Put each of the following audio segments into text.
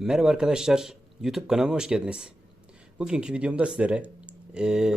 Merhaba arkadaşlar, YouTube kanalıma hoş geldiniz. Bugünkü videomda sizlere e,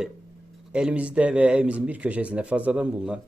elimizde ve evimizin bir köşesinde fazladan bulunan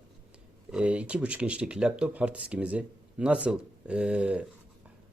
e, 2.5 inçlik laptop hard diskimizi nasıl e,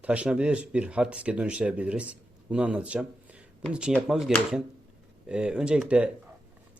taşınabilir bir hard diske dönüştürebiliriz bunu anlatacağım. Bunun için yapmamız gereken e, öncelikle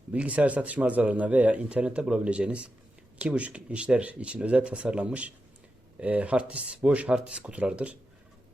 bilgisayar satış mağazalarına veya internette bulabileceğiniz 2.5 inçler için özel tasarlanmış e, hard disk, boş hard disk kutulardır.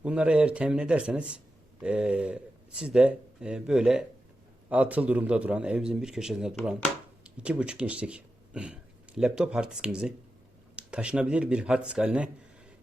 Bunları eğer temin ederseniz e, siz de e, böyle atıl durumda duran, evimizin bir köşesinde duran 2.5 inçlik laptop hard diskimizi taşınabilir bir hard disk haline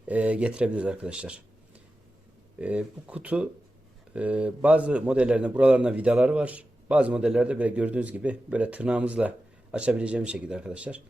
e, getirebiliriz arkadaşlar. E, bu kutu e, bazı modellerinde buralarında vidaları var. Bazı modellerde böyle gördüğünüz gibi böyle tırnağımızla açabileceğimiz şekilde arkadaşlar.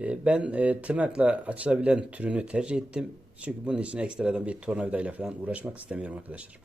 E, ben e, tırnakla açılabilen türünü tercih ettim. Çünkü bunun için ekstradan bir tornavidayla falan uğraşmak istemiyorum arkadaşlar.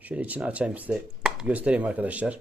Şöyle içini açayım size göstereyim arkadaşlar.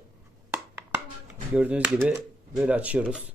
Gördüğünüz gibi böyle açıyoruz.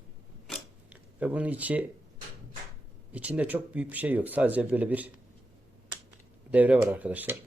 Ve bunun içi içinde çok büyük bir şey yok. Sadece böyle bir devre var arkadaşlar.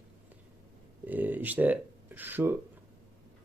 Ee, işte şu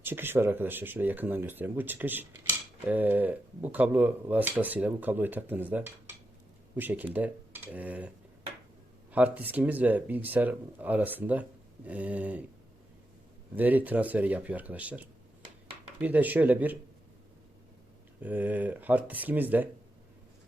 çıkış var arkadaşlar. Şöyle yakından göstereyim. Bu çıkış e, bu kablo vasıtasıyla bu kabloyu taktığınızda bu şekilde e, hard diskimiz ve bilgisayar arasında e, veri transferi yapıyor arkadaşlar. Bir de şöyle bir e, hard diskimizde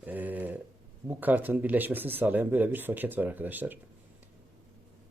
e, bu kartın birleşmesini sağlayan böyle bir soket var arkadaşlar.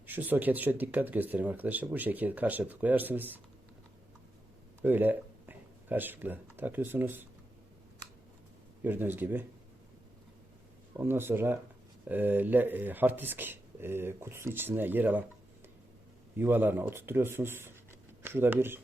Şu soketi şöyle dikkat göstereyim arkadaşlar. Bu şekilde karşılıklı koyarsınız. Böyle karşılıklı takıyorsunuz. Gördüğünüz gibi. Ondan sonra e, e, hard disk e, kutusu içine yer alan yuvalarına oturtuyorsunuz. Şurada bir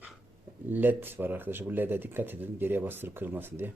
led var arkadaşlar. Bu led'e dikkat edin. Geriye bastırıp kırılmasın diye.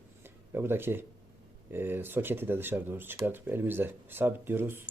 Ve buradaki e, soketi de dışarı doğru çıkartıp elimizde sabitliyoruz.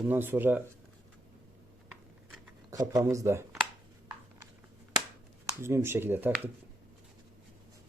Ondan sonra kapağımız da düzgün bir şekilde taktık.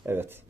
Evet.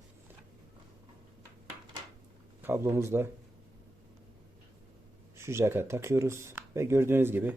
Kablomuz da şu jaka takıyoruz ve gördüğünüz gibi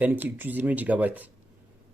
benimki 320 GB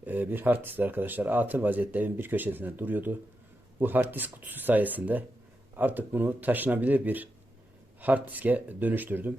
e, bir hard disk arkadaşlar. Atıl vaziyette evin bir köşesinde duruyordu. Bu hard disk kutusu sayesinde artık bunu taşınabilir bir hard diske dönüştürdüm.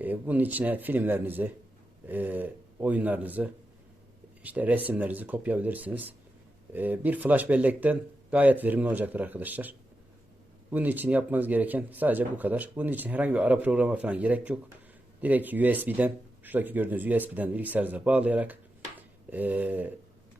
E, bunun içine filmlerinizi, e, oyunlarınızı, işte resimlerinizi kopyabilirsiniz. Bir flash bellekten gayet verimli olacaktır arkadaşlar. Bunun için yapmanız gereken sadece bu kadar. Bunun için herhangi bir ara programa falan gerek yok. Direkt USB'den, şuradaki gördüğünüz USB'den bilgisayarınıza bağlayarak e,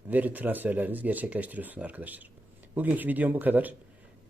veri transferlerinizi gerçekleştiriyorsunuz arkadaşlar. Bugünkü videom bu kadar.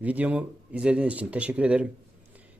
Videomu izlediğiniz için teşekkür ederim.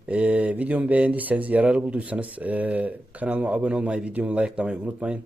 E, videomu beğendiyseniz, yararı bulduysanız e, kanalıma abone olmayı, videomu likelamayı unutmayın.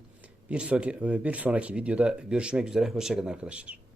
Bir sonraki, bir sonraki videoda görüşmek üzere. Hoşçakalın arkadaşlar.